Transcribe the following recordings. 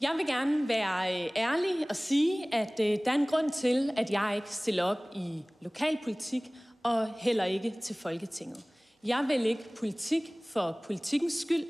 Jeg vil gerne være øh, ærlig og sige, at øh, der er en grund til, at jeg ikke stiller op i lokalpolitik og heller ikke til Folketinget. Jeg vil ikke politik for politikens skyld.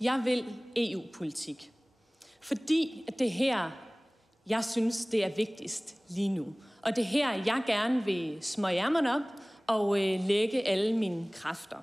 Jeg vil EU-politik. Fordi at det her, jeg synes, det er vigtigst lige nu. Og det her, jeg gerne vil smøge ærmerne op og øh, lægge alle mine kræfter.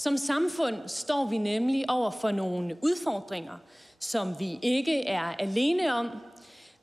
Som samfund står vi nemlig over for nogle udfordringer, som vi ikke er alene om,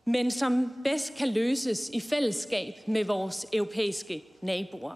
men som bedst kan løses i fællesskab med vores europæiske naboer.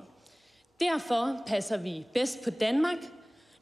Derfor passer vi bedst på Danmark,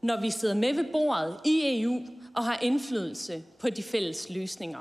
når vi sidder med ved bordet i EU og har indflydelse på de fælles løsninger.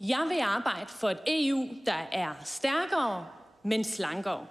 Jeg vil arbejde for et EU, der er stærkere, men slankere.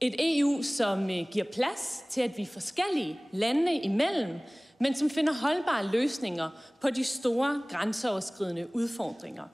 Et EU, som øh, giver plads til, at vi forskellige lande imellem, men som finder holdbare løsninger på de store grænseoverskridende udfordringer.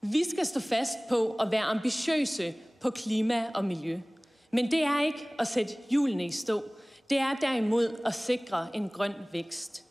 Vi skal stå fast på at være ambitiøse på klima og miljø. Men det er ikke at sætte hjulene i stå. Det er derimod at sikre en grøn vækst.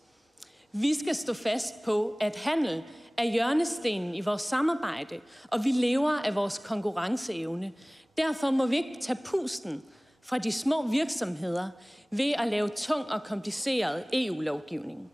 Vi skal stå fast på, at handel er hjørnestenen i vores samarbejde, og vi lever af vores konkurrenceevne. Derfor må vi ikke tage pusten fra de små virksomheder ved at lave tung og kompliceret EU-lovgivning.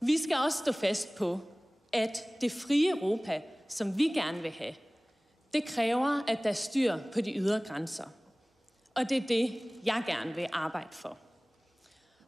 Vi skal også stå fast på, at det frie Europa, som vi gerne vil have, det kræver, at der er styr på de ydre grænser. Og det er det, jeg gerne vil arbejde for.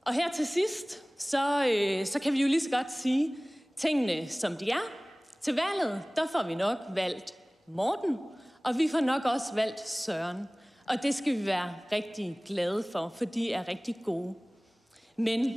Og her til sidst, så, øh, så kan vi jo lige så godt sige tingene, som de er. Til valget, der får vi nok valgt Morten, og vi får nok også valgt Søren. Og det skal vi være rigtig glade for, for de er rigtig gode. Men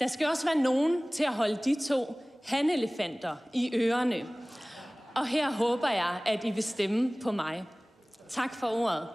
der skal også være nogen til at holde de to handelefanter i ørerne. Og her håber jeg, at I vil stemme på mig. Tak for ordet.